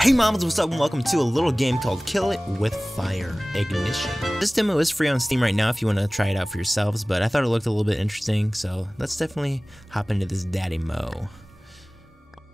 Hey mamas, what's up and welcome to a little game called Kill It With Fire Ignition. This demo is free on Steam right now if you want to try it out for yourselves, but I thought it looked a little bit interesting, so let's definitely hop into this daddy mo.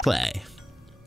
Play.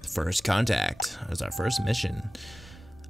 First contact is our first mission.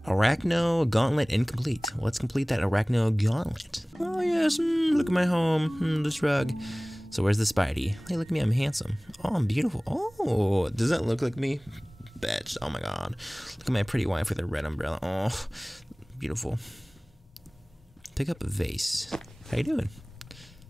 Arachno Gauntlet incomplete. Let's complete that Arachno Gauntlet. Oh yes, mm, look at my home, mm, this rug. So where's the Spidey? Hey, look at me, I'm handsome. Oh, I'm beautiful. Oh, does that look like me? Bitch. Oh my god. Look at my pretty wife with a red umbrella. Oh, beautiful. Pick up a vase. How you doing?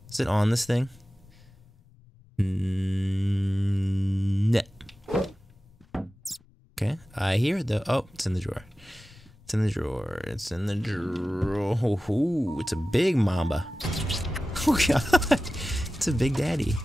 Is it on this thing? No. Okay, I hear the. Oh, it's in the drawer. It's in the drawer. It's in the drawer. Oh, it's a big mamba. Oh god, it's a big daddy.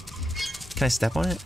Can I step on it?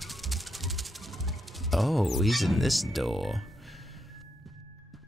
Oh, he's in this door.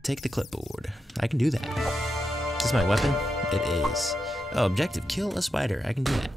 Take the clipboard. I can do that. Is this my weapon? It is. Oh, objective, kill a spider. I can do that.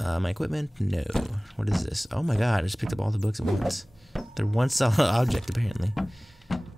Uh, my equipment? No. What is this? Oh my god, I just picked up all the books at once. They're one solid object, apparently.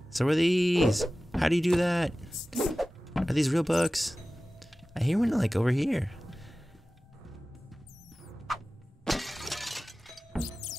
So are these? How do you do that? Are these real books? I hear one like over here.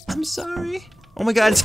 I'm sorry. Oh my god.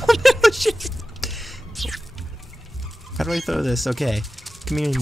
How do I throw this? Okay. Come here.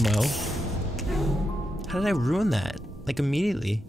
How did I ruin that? Like immediately.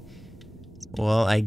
Well, I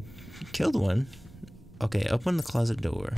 killed one. Okay, open the closet door.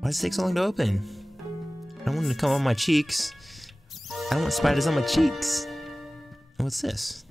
Why does it take so long to open? I don't want to come on my cheeks. I don't want spiders on my cheeks. What's this?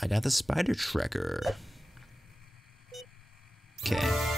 I got the spider tracker. Okay.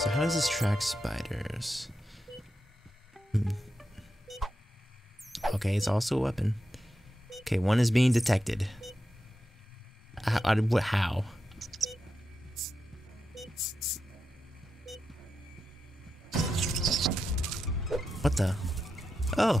So how does this track spiders? Hmm. Okay, it's also a weapon. Okay, one is being detected. How? how? What the? Oh.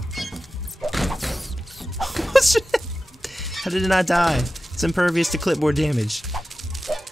How did it not die? It's impervious to clipboard damage.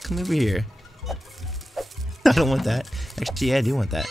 Come over here. I don't want that. Actually, yeah, I do want that.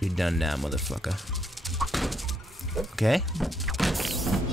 You're done now, motherfucker. Okay.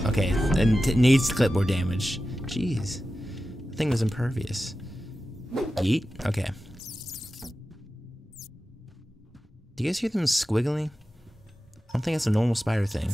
Okay, and it needs clipboard damage. Jeez. The thing was impervious. Yeet? Okay. Do you guys hear them squiggling? I don't think that's a normal spider thing.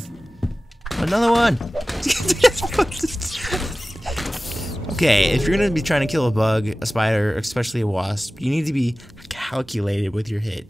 Another one! okay, if you're gonna be trying to kill a bug, a spider, especially a wasp, you need to be calculated with your hit.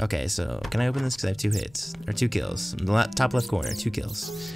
Okay, so can I open this? Because I have two hits. Or two kills. In the top left corner, two kills.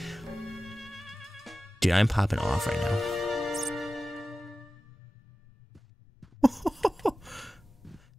Dude, I'm popping off right now.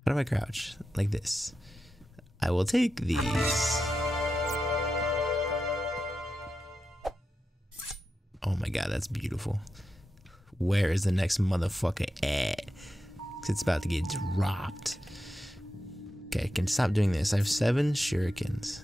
How do I crouch? Like this. I will take these. Oh my god, that's beautiful. Where is the next motherfucker at? It's about to get dropped. Okay, I can stop doing this. I have seven shurikens.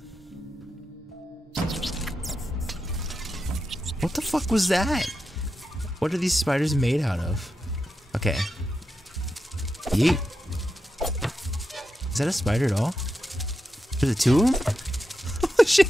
What the fuck was that? What are these spiders made out of? Okay. Yeet. Is that a spider at all? There's a two of them? oh shit!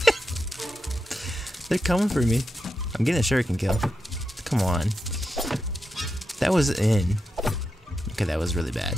They're coming for me. I'm getting a shuriken kill. Come on. That was in. Okay, that was really bad.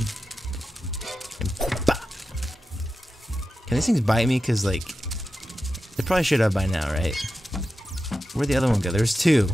Can these things bite me? Because, like, they probably should have by now, right? Where'd the other one go? There's two.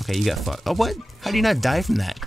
Okay, you got fucked. Oh, what? How do you not die from that?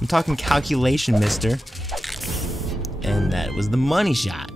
I'm talking calculation, mister. And that was the money shot.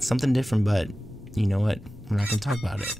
Something different, but you know what? We're not going to talk about it.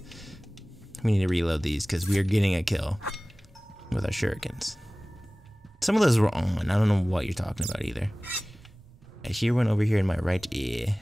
We need to reload these because we are getting a kill with our shurikens. Some of those were on. I don't know what you're talking about either. I hear one over here in my right ear.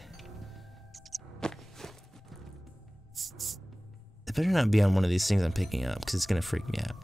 It better not be on one of these things I'm picking up, because it's going to freak me out.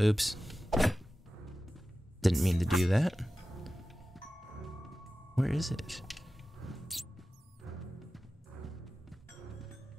Oops. Didn't mean to do that. Where is it?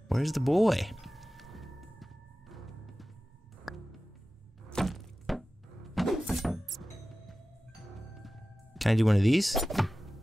Where's the boy? Can I do one of these?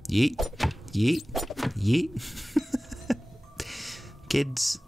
Yeet. Yeet. Yeet. Kids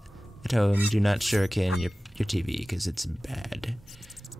at home, do not shuriken your, your TV because it's bad.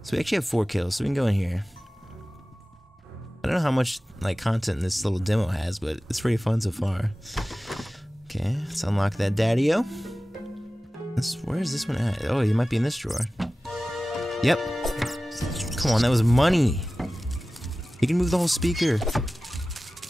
So we actually have four kills, so we can go in here. I don't know how much like content this little demo has, but it's pretty fun so far. Okay, let's unlock that daddy-o. Where is this one at? Oh, it might be in this drawer. Yep. Come on, that was money. You can move the whole speaker.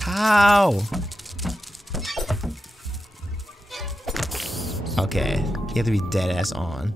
How? Okay, you have to be dead ass on.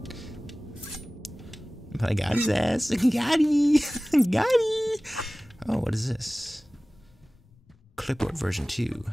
I got his ass. got he. got he. Oh, what is this? Clipboard version 2.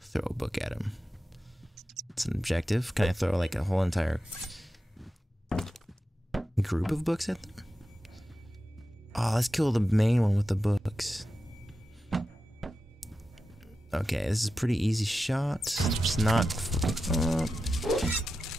Throw a book at him. It's an objective. Can I throw like a whole entire group of books at them? Oh, let's kill the main one with the books. Okay, this is pretty easy shot. It's not. Uh,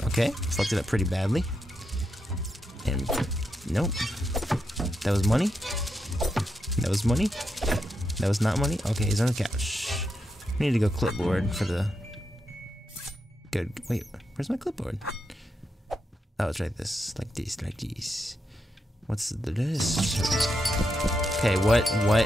okay, fucked it up pretty badly. And nope. That was money. That was money. That was not money. Okay, he's on the couch. We need to go clipboard for the good. Wait, where's my clipboard? Oh, it's right this, like this, like this. What's this? Okay, what, what,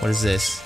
what is this?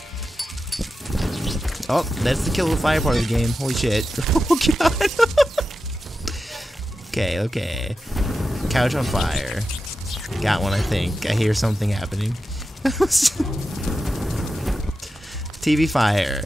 Oh, that's the kill with fire part of the game. Holy shit. Oh god. okay, okay. Couch on fire. Got one, I think. I hear something happening. TV fire.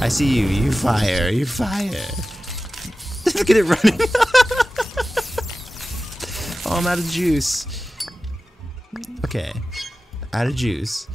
I see you. You fire. You fire. Look at it running. oh, I'm out of juice. Okay. Out of juice.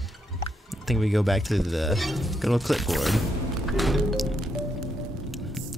I think we go back to the good old clipboard.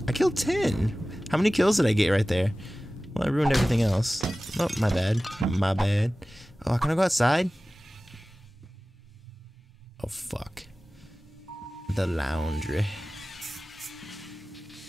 I killed 10. How many kills did I get right there? Well, I ruined everything else. Oh, my bad. My bad. Oh, can I go outside? Oh, fuck. The laundry.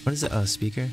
What is it? Oh, speaker?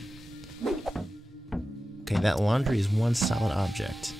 Okay, that laundry is one solid object.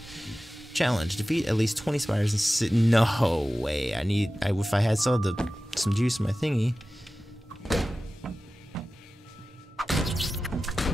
Challenge: defeat at least 20 spiders and sit. No way! I need. I if I had some of the some juice in my thingy.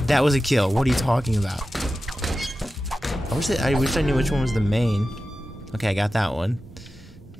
That was a kill. What are you talking about? I wish that, I wish I knew which one was the main. Okay, I got that one.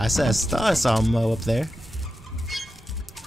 I said I thought I saw Mo up there.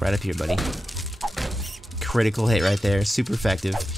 Right up here, buddy. Critical hit right there. Super effective.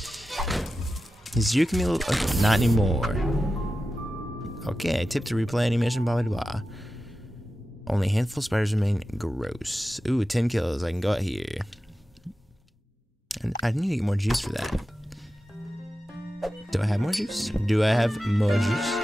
Is Yukimil... Okay, not anymore. Okay, tip to replay animation, blah, blah, blah. Only a handful spiders remain. Gross. Ooh, 10 kills. I can go out here. And I need to get more juice for that. Do I have more juice? Do I have more juice?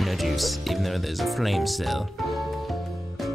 No juice, even though there's a flame still.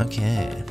Okay.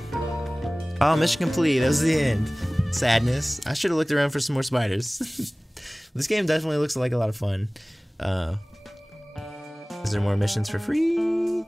Oh, mission complete. That was the end. Sadness. I should have looked around for some more spiders. this game definitely looks like a lot of fun. Uh, is there more missions for free?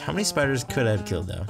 How many spiders could I have killed though?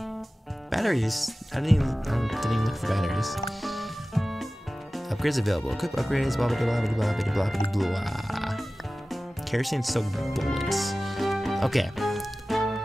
Batteries. I didn't even, I didn't even look for batteries. Upgrades available. Equip upgrades. Blah blah blah blah blah blah blah blah. blah. Kerosene soaked bullets. Okay.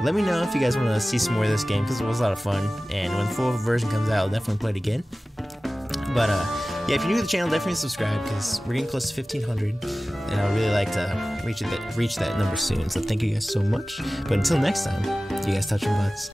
Let me know if you guys want to see some more of this game because it was a lot of fun. And when the full version comes out, I'll definitely play it again. But uh, yeah, if you're new to the channel, definitely subscribe because we're getting close to 1500, and I'd really like to reach that reach that number soon. So thank you guys so much. But until next time, you guys touch your butts.